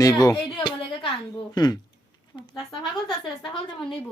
নিবো। পাগল পাগল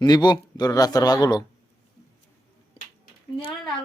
নিব। তোর রাস্তার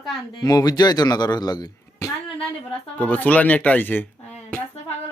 কান দে মুভির যাইতো না তোর লাগে। কবে পাগল। একটা আইছে পাগল পাগল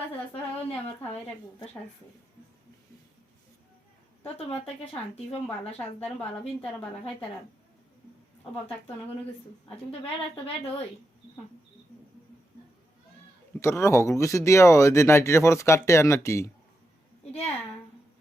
তো তোমার থেকে শান্তি কম বালা সাজদার বালা ভিনতার বালা খাইতার অভাব থাকতো না কোনো কিছু। আর তুমি তো বেড একটা বেড ওই তোর হকল কিছু দিও যে নাইটিটা ফরস কাটতে আর নাটি এটা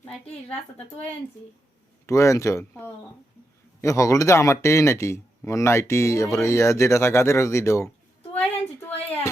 নাইটি রাস্তাটা তো আনছি। টু আনছ? ও এই হকল তো আমারটাই নাটি মোর নাইটি এরপরে ইয়া যেটা থাকা দের দি দাও। তুই আনছি তুই আ।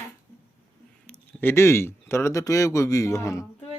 এটাই তোরা তো তুই কইবি এখন। তুই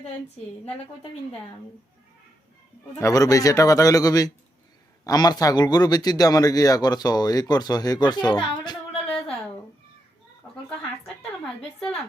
তো ভিন্দাম এরপরে বেশি একটা কথা কইলে কবি আমার ছাগল গরু বেচি দিয়ে আমার ইয়া করছ এই করছ হে করছ আমরা তো উড়া লয়ে যাও কখন হাঁস কাটতাম হাঁস বেচছিলাম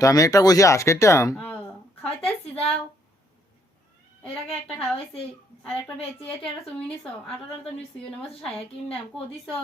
তো আমি একটা কইছি কেটাম ও খাইতেছি যাও এর আগে একটা খাওয়াইছি আর একটা বেচি এটা একটা তুমি নিছো আটাটা তো নিছি না মাসে সায়া কিনলাম কো দিছো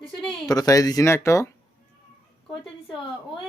দিছো? নি তোর চাই দিছি না একটা। কইতে দিছো? ওই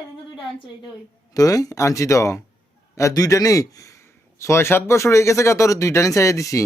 এদিকে দুইটা আনছো এই ওই। তুই? আনছি তো। আর দুইটা নি? ছয় সাত বছর হয়ে গেছে গা তোর দুইটা নি চাই দিছি।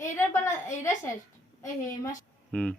এইটার বেলা এইটা শেষ। এই হে মাস হুম।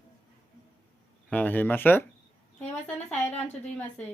হ্যাঁ হে মাসের? হে মাসে না আনছো দুই মাসে।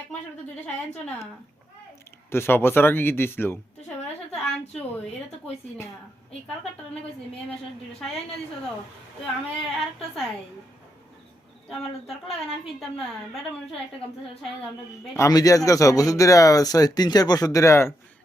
এক মাসের তো দুইটা সায়া আনছো না? তো ছ বছর আগে কি দিছিল? তো সবার সাথে আনছো এটা তো কইছি না। এই কালকাটা না কইছি মে মাসের দুইটা না দিছো তো। তো আমি আরেকটা চাই। তো আমার দরকার লাগে না ফিরতাম না। বেটা মানুষের একটা গামছা আমরা আমি দিয়ে আজকে ছয় বছর ধরে তিন চার বছর ধরে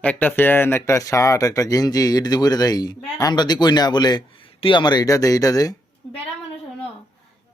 একটা ফ্যান একটা শার্ট একটা গেঞ্জি এটি দিয়ে পরে থাকি। আমরা দি কই না বলে তুই আমার এইটা দে এইটা দে। বেড়া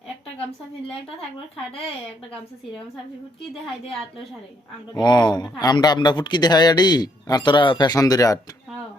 একটা গামছা ফিরলে একটা থাকবে খাটে একটা গামছা ছিঁড়ে গামছা ফিরুট কি দেখাই দে আটলো সারে। আমরা ও আমরা আমরা ফুটকি দেখাই আডি আর তোরা ফ্যাশন ধরে আট। হ্যাঁ।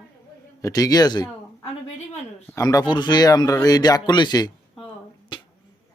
ঠিকই আছে। হ্যাঁ, আমরা বেডি মানুষ। আমরা পুরুষ হয়ে আমরা এইটা আক লইছে হ্যাঁ।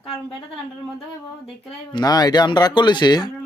কারণ বেটা তো আমরা মধ্যে হইব দেখতে না এটা আমরা আক লইছে আমরা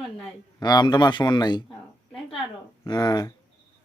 মন নাই। আমরা মান সমান নাই। হ্যাঁ হ্যাঁ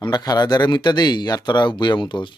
আমরা খারা দারে মিতা দেই আর তোরা বইয়া মতোস।